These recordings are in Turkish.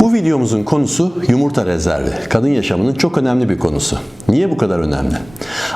Bu videomuzun konusu yumurta rezervi. Kadın yaşamının çok önemli bir konusu. Niye bu kadar önemli?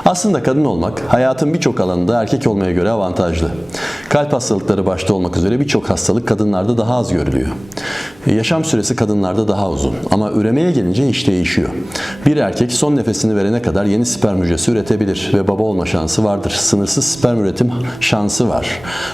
Aslında kadın olmak hayatın birçok alanında erkek olmaya göre avantajlı. Kalp hastalıkları başta olmak üzere birçok hastalık kadınlarda daha az görülüyor. Yaşam süresi kadınlarda daha uzun ama üremeye gelince iş değişiyor. Bir erkek son nefesini verene kadar yeni sperm hücresi üretebilir ve baba olma şansı vardır. Sınırsız sperm üretim şansı var.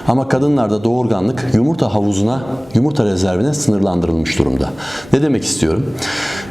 Ama kadınlarda doğurganlık yumurta havuzuna, yumurta rezervine sınırlandırılmış durumda. Ne demek istiyorum?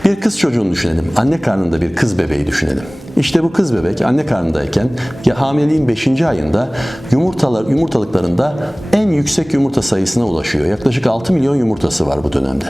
Bir kız çocuğunu düşünelim. Anne karnında bir kız bebeği düşünelim. İşte bu kız bebek anne karnındayken ya hamileliğin 5. ayında yumurtalar yumurtalıklarında en yüksek yumurta sayısına ulaşıyor. Yaklaşık 6 milyon yumurtası var bu dönemde.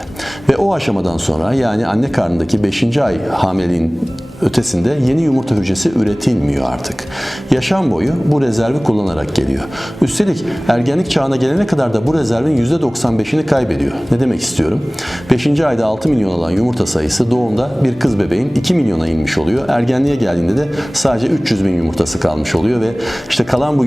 Ve o aşamadan sonra yani anne karnındaki 5. ay hamileliğin ötesinde yeni yumurta hücresi üretilmiyor artık. Yaşam boyu bu rezervi kullanarak geliyor. Üstelik ergenlik çağına gelene kadar da bu rezervin %95'ini kaybediyor. Ne demek istiyorum? 5. ayda 6 milyon olan yumurta sayısı doğumda bir kız bebeğin 2 milyona inmiş oluyor. Ergenliğe geldiğinde de sadece 300 bin yumurtası kalmış oluyor ve işte kalan bu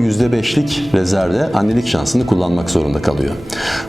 %5'lik rezervde annelik şansını kullanmak zorunda kalıyor.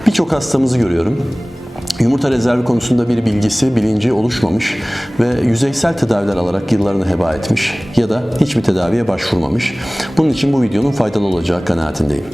Birçok hastamızı görüyorum. Yumurta rezervi konusunda bir bilgisi, bilinci oluşmamış ve yüzeysel tedaviler alarak yıllarını heba etmiş ya da hiçbir tedaviye başvurmamış. Bunun için bu videonun faydalı olacağı kanaatindeyim.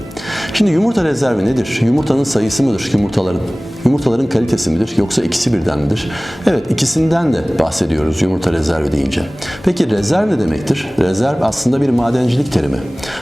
Şimdi yumurta rezervi nedir? Yumurtanın sayısı mıdır yumurtaların? Yumurtaların kalitesi midir yoksa ikisi birden midir? Evet ikisinden de bahsediyoruz yumurta rezervi deyince. Peki rezerv ne demektir? Rezerv aslında bir madencilik terimi.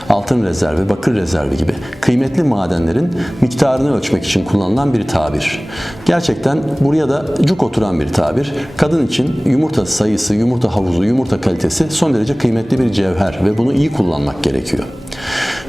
Altın rezervi, bakır rezervi gibi kıymetli madenlerin miktarını ölçmek için kullanılan bir tabir. Gerçekten buraya da cuk oturan bir tabir. Kadın için yumurta sayısı, yumurta havuzu, yumurta kalitesi son derece kıymetli bir cevher ve bunu iyi kullanmak gerekiyor.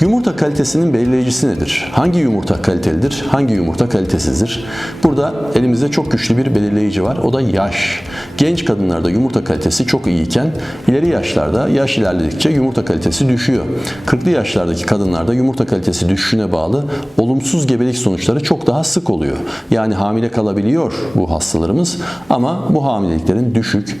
Yumurta kalitesinin belirleyicisi nedir? Hangi yumurta kalitelidir? Hangi yumurta kalitesizdir? Burada elimizde çok güçlü bir belirleyici var. O da yaş. Genç kadınlarda yumurta kalitesi çok iyiyken ileri yaşlarda yaş ilerledikçe yumurta kalitesi düşüyor. 40'lı yaşlardaki kadınlarda yumurta kalitesi düşüşüne bağlı olumsuz gebelik sonuçları çok daha sık oluyor. Yani hamile kalabiliyor bu hastalarımız ama bu hamileliklerin düşük,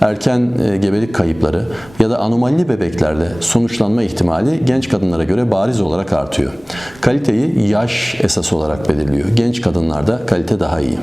erken e, gebelik kayıpları ya da anomalli bebeklerde sonuçlanma ihtimali genç kadınlara göre bariz olarak artıyor. Kaliteyi yaş esas olarak belirliyor. Genç kadınlarda kalite daha iyi.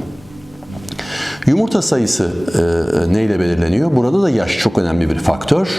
Yumurta sayısı e, neyle belirleniyor? Burada da yaş çok önemli bir faktör.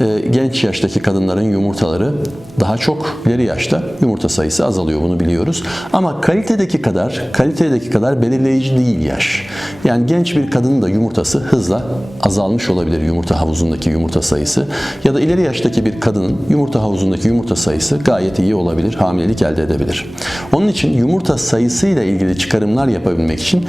E, genç yaştaki kadınların yumurtaları daha çok ileri yaşta yumurta sayısı azalıyor bunu biliyoruz. Ama kalitedeki kadar kalitedeki kadar belirleyici değil yaş. Yani genç bir kadının da yumurtası hızla azalmış olabilir yumurta havuzundaki yumurta sayısı ya da ileri yaştaki bir kadının yumurta havuzundaki yumurta sayısı gayet iyi olabilir, hamilelik elde edebilir. Onun için yumurta sayısıyla ilgili çıkarımlar yapabilmek için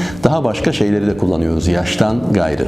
daha başka şeyleri de kullanıyoruz yaştan gayrı.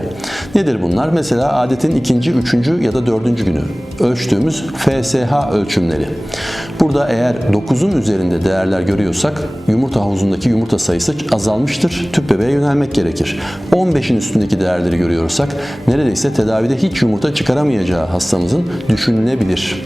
Nedir bunlar? Mesela adetin ikinci, üçüncü ya da dördüncü günü ölçtüğümüz FSH ölçümleri. Burada eğer 9'un üzerinde değerler görüyorsak yumurta havuzundaki yumurta sayısı azalmıştır. Tüp bebeğe yönelmek gerekir. 15'in üstündeki değerleri görüyorsak neredeyse tedavide hiç yumurta çıkaramayacağı hastamızın düşünülebilir.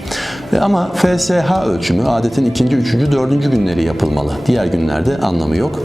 E Ama FSH ölçümü adetin ikinci, üçüncü, dördüncü günleri yapılmalı. Diğer günlerde anlamı yok.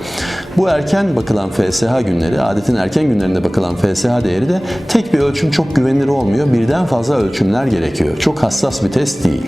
Bu erken bakılan FSH günleri, adetin erken günlerinde bakılan FSH değeri de tek bir ölçüm çok güvenilir olmuyor. Birden fazla ölçümler gerekiyor. Çok hassas bir test değil.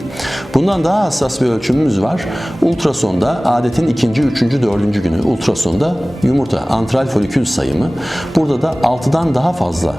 Bundan daha hassas bir ölçümümüz var. Ultrasonda adetin ikinci, üçüncü, dördüncü günü ultrasonda yumurta, antral folikül sayımı. Burada da 6'dan daha fazla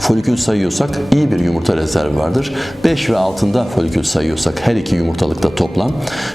folikül sayıyorsak iyi bir yumurta rezervi vardır. 5 ve altında folikül sayıyorsak her iki yumurtalıkta toplam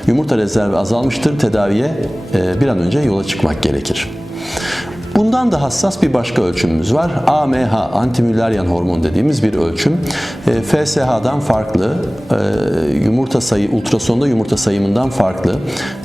yumurta rezervi azalmıştır. Tedaviye e, bir an önce yola çıkmak gerekir. Bundan da hassas bir başka ölçümümüz var. AMH, antimüllerian hormon dediğimiz bir ölçüm. E, FSH'dan farklı, e, yumurta sayı, ultrasonda yumurta sayımından farklı.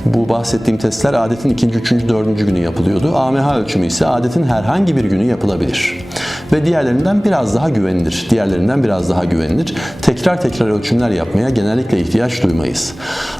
Bu bahsettiğim testler adetin ikinci, üçüncü, dördüncü günü yapılıyordu. AMH ölçümü ise adetin herhangi bir günü yapılabilir. Ve diğerlerinden biraz daha güvenilir. Diğerlerinden biraz daha güvenilir. Tekrar tekrar ölçümler yapmaya genellikle ihtiyaç duymayız.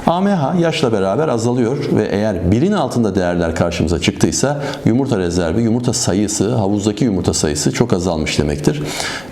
AMH yaşla beraber azalıyor ve eğer birin altında değerler karşımıza çıktıysa yumurta rezervi, yumurta sayısı, havuzdaki yumurta sayısı çok azalmış demektir.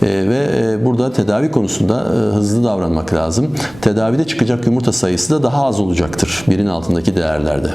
Ee, ve e, burada tedavi konusunda e, hızlı davranmak lazım. Tedavide çıkacak yumurta sayısı da daha az olacaktır birin altındaki değerlerde.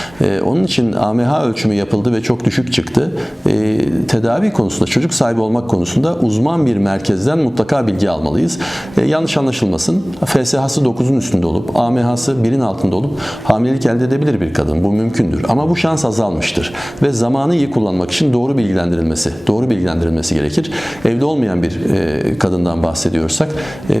Ee, onun için AMH ölçümü yapıldı ve çok düşük çıktı. Ee, tedavi konusunda çocuk sahibi olmak konusunda uzman bir merkezden mutlaka bilgi almalıyız. Yanlış anlaşılmasın. FSH'sı 9'un üstünde olup AMH'sı 1'in altında olup hamilelik elde edebilir bir kadın. Bu mümkündür. Ama bu şans azalmıştır. Ve zamanı iyi kullanmak için doğru bilgilendirilmesi, doğru bilgilendirilmesi gerekir. Evde olmayan bir e, kadından bahsediyorsak e,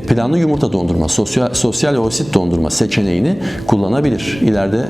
planlı yumurta dondurma, sosyal, sosyal oosit dondurma seçeneğini kullanabilir. İleride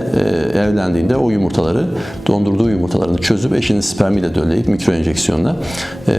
e, evlendiğinde o yumurtaları, dondurduğu yumurtalarını çözüp eşinin spermiyle dölleyip mikro enjeksiyonla e,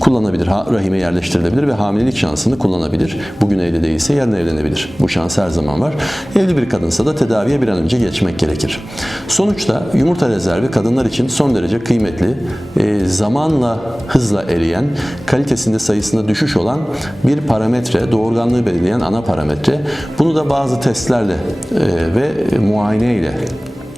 kullanabilir. Ha, rahime yerleştirilebilir ve hamilelik şansını kullanabilir. Bugün evli değilse yarın evlenebilir. Bu şans her zaman var. Evli bir kadınsa da tedaviye bir an önce geçmek gerekir. Sonuçta yumurta rezervi kadınlar için son derece kıymetli, e, zamanla hızla eriyen, kalitesinde sayısında düşüş olan bir parametre, doğurganlığı belirleyen ana parametre. Bunu da bazı testlerle e, ve muayene ile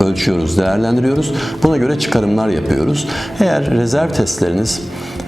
ölçüyoruz, değerlendiriyoruz. Buna göre çıkarımlar yapıyoruz. Eğer rezerv testleriniz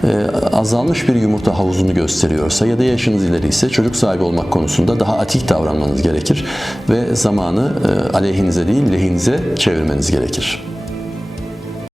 e, azalmış bir yumurta havuzunu gösteriyorsa ya da yaşınız ileri ise çocuk sahibi olmak konusunda daha atik davranmanız gerekir ve zamanı e, aleyhinize değil lehinize çevirmeniz gerekir.